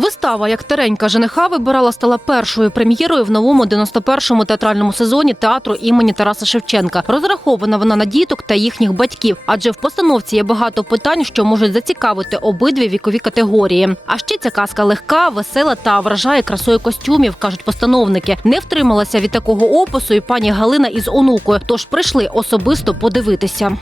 Вистава як Теренька жениха вибирала стала першою прем'єрою в новому 91-му театральному сезоні театру імені Тараса Шевченка. Розрахована вона на діток та їхніх батьків, адже в постановці є багато питань, що можуть зацікавити обидві вікові категорії. А ще ця казка легка, весела та вражає красою костюмів, кажуть постановники. Не втрималася від такого опису і пані Галина із онукою, тож прийшли особисто подивитися.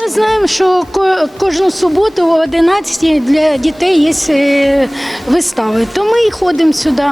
Ми знаємо, що ко- кожну суботу о 11 для дітей є е, вистави. То ми ходимо сюди.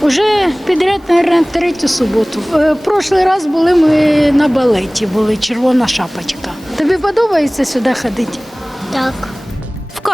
Уже підряд, мабуть, третю суботу. Е, Прошлий раз були ми на балеті, були червона шапочка. Тобі подобається сюди ходити? Так.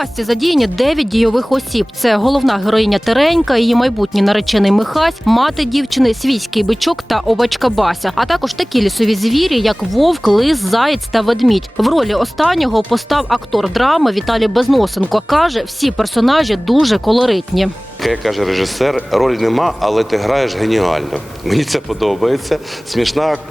В касті задіяні дев'ять дійових осіб. Це головна героїня Теренька, її майбутній наречений Михась, мати дівчини, свійський бичок та овечка Бася, а також такі лісові звірі, як вовк, лис, заєць та ведмідь. В ролі останнього постав актор драми Віталій Безносенко. каже, всі персонажі дуже колоритні. Як каже режисер, роль нема, але ти граєш геніально. Мені це подобається. Смішна,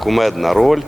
кумедна роль.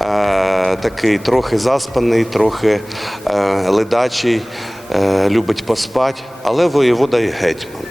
Е, такий трохи заспаний, трохи е, ледачий, любить поспать, але воєвода і гетьман.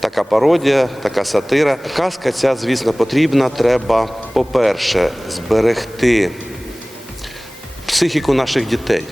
Така пародія, така сатира. Казка ця, звісно, потрібна. Треба, по-перше, зберегти психіку наших дітей,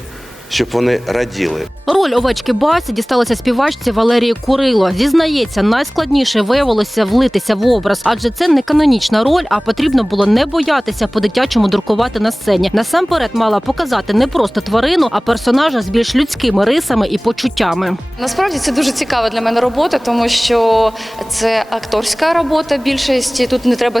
щоб вони раділи. Роль овечки Басі дісталася співачці Валерії Курило. Зізнається, найскладніше виявилося влитися в образ, адже це не канонічна роль, а потрібно було не боятися по-дитячому друкувати на сцені. Насамперед мала показати не просто тварину, а персонажа з більш людськими рисами і почуттями. Насправді це дуже цікава для мене робота, тому що це акторська робота більшості. Тут не треба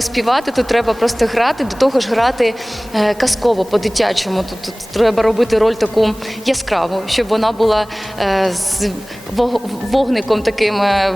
співати, тут треба просто грати. До того ж, грати е, казково по-дитячому. Тут, тут треба робити роль таку яскраву, щоб вона була е, з вог- вогником таким. е,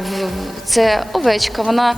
Це овечка. Вона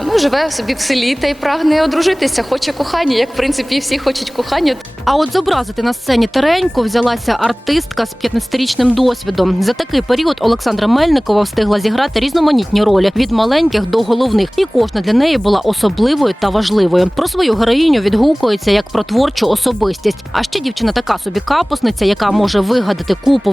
е, ну, живе собі в селі та й прагне одружитися, хоче кохання. Як в принципі всі хочуть кохання. А от зобразити на сцені Тереньку взялася артистка з 15-річним досвідом. За такий період Олександра Мельникова встигла зіграти різноманітні ролі від маленьких до головних, і кожна для неї була особливою та важливою. Про свою героїню відгукується як про творчу особистість. А ще дівчина така собі капусниця, яка може вигадати купу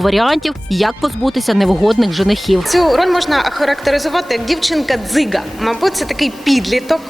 варіантів, як позбутися невгодних женихів. Цю роль можна охарактеризувати як дівчинка дзига. Мабуть, це такий підліток,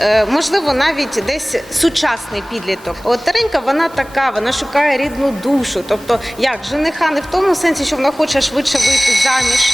е, можливо, навіть десь сучасний підліток. От Теренька, вона така, вона шукає рідну душу. Тобто, як жениха не в тому сенсі, що вона хоче швидше вийти заміж.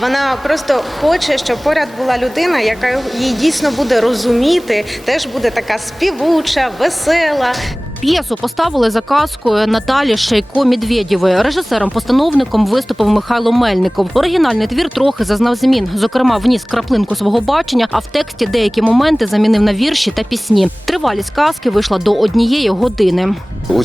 Вона просто хоче, щоб поряд була людина, яка її дійсно буде розуміти, теж буде така співуча, весела. П'єсу поставили за казкою Наталі Шейко Медведєвої. Режисером-постановником виступив Михайло Мельников. Оригінальний твір трохи зазнав змін. Зокрема, вніс краплинку свого бачення, а в тексті деякі моменти замінив на вірші та пісні. Тривалість казки вийшла до однієї години. У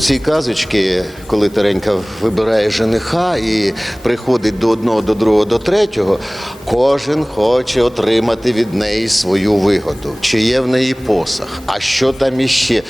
цій казочці, коли Теренька вибирає жениха і приходить до одного, до другого, до третього, кожен хоче отримати від неї свою вигоду. Чи є в неї посах, а що там іще?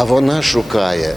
А, вона шукає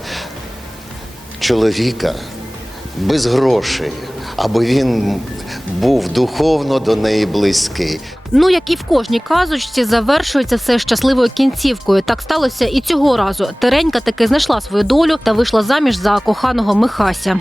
чоловіка без грошей, аби він був духовно до неї близький. Ну як і в кожній казочці, завершується все щасливою кінцівкою. Так сталося і цього разу. Теренька таки знайшла свою долю та вийшла заміж за коханого Михася.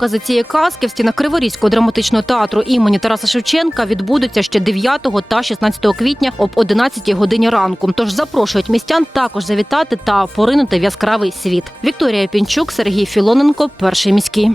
Покази цієї казки в стінах Криворізького драматичного театру імені Тараса Шевченка відбудуться ще 9 та 16 квітня об 11 годині ранку. Тож запрошують містян також завітати та поринути в яскравий світ. Вікторія Пінчук, Сергій Філоненко, перший міський.